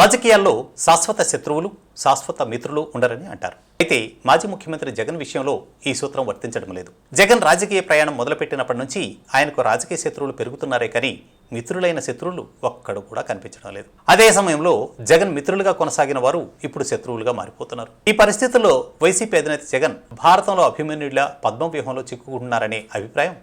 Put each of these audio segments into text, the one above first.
రాజకీయాల్లో శాశ్వత శత్రువులు శాశ్వత మిత్రులు ఉండరని అంటారు. అయితే మాజీ ముఖ్యమంత్రి జగన్ విషయంలో ఈ సూత్రం వర్తించడం లేదు. జగన్ రాజకీయ ప్రయాణం మొదలుపెట్టినప్పటి నుంచి ఆయనకు రాజకీయ శత్రువులు పెరుగుతున్నారే కానీ మిత్రులైన శత్రువులు ఒక్కడు కూడా కనిపించడం లేదు. అదే సమయంలో జగన్ మిత్రులుగా కొనసాగిన వారు ఇప్పుడు శత్రువులుగా మారిపోతున్నారు. ఈ పరిస్థితుల్లో వైసీపీ అధినేత జగన్ భారతంలో అభిమన్యుడిలా పద్మ వ్యూహంలో చిక్కుకుంటున్నారనే అభిప్రాయం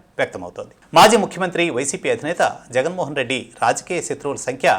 వ్యక్తమవుతోంది. మాజీ ముఖ్యమంత్రి వైసీపీ అధినేత జగన్మోహన్ రెడ్డి రాజకీయ శత్రువుల సంఖ్య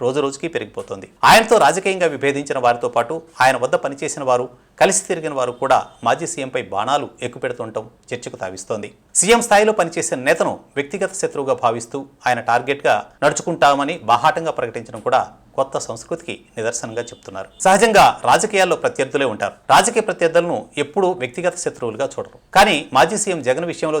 రోజు రోజుకి పెరిగిపోతోంది. ఆయనతో రాజకీయంగా విభేదించిన వారితో పాటు ఆయన వద్ద పనిచేసిన వారు కలిసి తిరిగిన వారు కూడా మాజీ సీఎంపై బాణాలు ఎక్కుపెడుతుండటం చర్చకు తావిస్తోంది. సీఎం స్థాయిలో పనిచేసిన నేతను వ్యక్తిగత శత్రువుగా భావిస్తూ ఆయన టార్గెట్గా నడుచుకుంటామని బాహాటంగా ప్రకటించడం కూడా కొత్త సంస్కృతికి నిదర్శనంగా చెప్తున్నారు. సహజంగా రాజకీయాల్లో ప్రత్యర్థులే ఉంటారు. రాజకీయ ప్రత్యర్థులను ఎప్పుడూ వ్యక్తిగత శత్రువులుగా చూడరు. కానీ మాజీ సీఎం జగన్ విషయంలో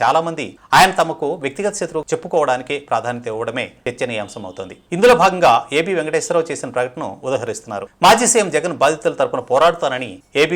చాలా మంది ఆయన తమకు వ్యక్తిగత శత్రువు చెప్పుకోవడానికి ప్రాధాన్యత ఇవ్వడమే చర్చనీయాంశం అవుతోంది ఇందులో భాగంగా ఏబీ వెంకటేశ్వరరావు చేసిన ప్రకటనను ఉదహరిస్తున్నారు. మాజీ సీఎం జగన్ బాధితుల తరపున పోరాడుతానని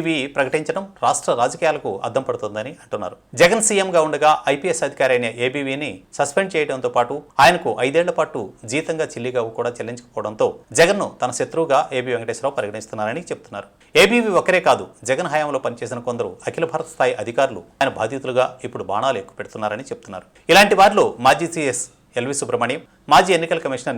ఏబీవీ ప్రకటించడం రాష్ట్ర రాజకీయాలకు అద్దం పడుతుందని అంటున్నారు. జగన్ సీఎంగా ఉండగా ఐపీఎస్ అధికారి అయిన ఏబీవీని సస్పెండ్ చేయడంతో పాటు ఆయనకు ఐదేళ్ళ పాటు జీతంగా చిల్లిగా కూడా చెల్లించకపోవడంతో జగన్ను తన శత్రువుగా ఏబీ వెంకటేశ్వరరావు పరిగణిస్తున్నారని చెప్తున్నారు. ఏబీవీ ఒకరే కాదు జగన్ హయాంలో పనిచేసిన కొందరు అఖిల భారత స్థాయి అధికారులు ఆయన బాధితులుగా ఇప్పుడు బాణాలు ఎక్కువ పెడుతున్నారని చెప్తున్నారు. ఇలాంటి వారిలో మాజీ సీఎస్ ఎల్వి సుబ్రహ్మణ్యం మాజీ ఎన్నికల కమిషనర్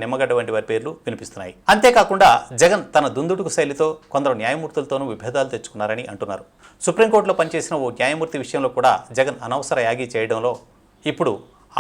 నిమ్మగడ్డ వంటి వారి పేర్లు వినిపిస్తున్నాయి. అంతేకాకుండా జగన్ తన దుందుడుకు శైలితో కొందరు న్యాయమూర్తులతోనూ విభేదాలు తెచ్చుకున్నారని అంటున్నారు. సుప్రీంకోర్టులో పనిచేసిన ఓ న్యాయమూర్తి విషయంలో కూడా జగన్ అనవసర యాగి చేయడంలో ఇప్పుడు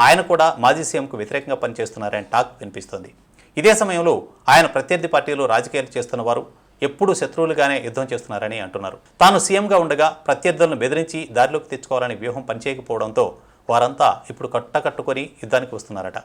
ఆయన కూడా మాజీ సీఎంకు వ్యతిరేకంగా పనిచేస్తున్నారని టాక్ వినిపిస్తోంది. ఇదే సమయంలో ఆయన ప్రత్యర్థి పార్టీలో రాజకీయాలు చేస్తున్న వారు ఎప్పుడూ శత్రువులుగానే యుద్ధం చేస్తున్నారని అంటున్నారు. తాను సీఎంగా ఉండగా ప్రత్యర్థులను బెదిరించి దారిలోకి తెచ్చుకోవాలని వ్యూహం పనిచేయకపోవడంతో వారంతా ఇప్పుడు కట్టకట్టుకొని యుద్ధానికి వస్తున్నారట.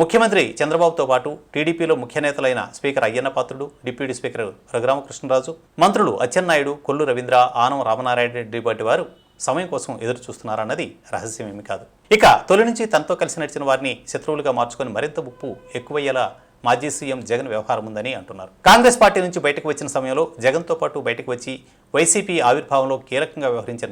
ముఖ్యమంత్రి చంద్రబాబుతో పాటు టీడీపీలో ముఖ్య నేతలైన speaker Ayyanna Patrudu deputy speaker Raghuramakrishnaraju మంత్రులు అచ్చెన్నాయుడు కొల్లు రవీంద్ర ఆనం రామనారాయణ రెడ్డి వంటి వారు సమయం కోసం ఎదురు చూస్తున్నారన్నది రహస్యమేమి కాదు. ఇక తొలి నుంచి తనతో కలిసి నడిచిన వారిని శత్రువులుగా మార్చుకొని మరింత ఉప్పు ఎక్కువయ్యేలా మాజీ సీఎం జగన్ వ్యవహారం ఉందని అంటున్నారు. కాంగ్రెస్ పార్టీ నుంచి బయటకు వచ్చిన సమయంలో జగన్తో పాటు బయటకు వచ్చి వైసీపీ ఆవిర్భావంలో కీలకంగా వ్యవహరించిన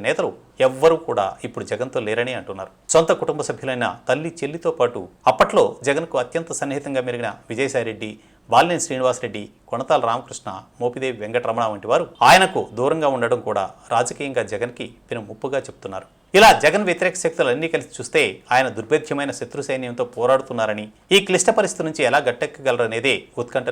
నేతలు ఎవ్వరూ కూడా ఇప్పుడు జగన్తో లేరని అంటున్నారు. సొంత కుటుంబ సభ్యులైన తల్లి చెల్లితో పాటు అప్పట్లో జగన్కు అత్యంత సన్నిహితంగా మెరిగిన విజయసాయిరెడ్డి బాలినేని శ్రీనివాసరెడ్డి కొనతాల రామకృష్ణ మోపిదేవి వెంకటరమణ వంటి వారు ఆయనకు దూరంగా ఉండడం కూడా రాజకీయంగా జగన్కి పెను ముప్పుగా చెప్తున్నారు. ఇలా జగన్ వ్యతిరేక శక్తులు కలిసి చూస్తే ఆయన దుర్భేద్యమైన శత్రు సైన్యంతో పోరాడుతున్నారని ఈ క్లిష్ట పరిస్థితి నుంచి ఎలా గట్టెక్కగలరనేదే ఉత్కంఠ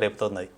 రేపుతోంది.